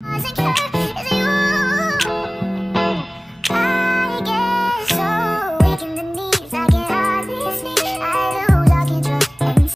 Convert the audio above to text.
Doesn't care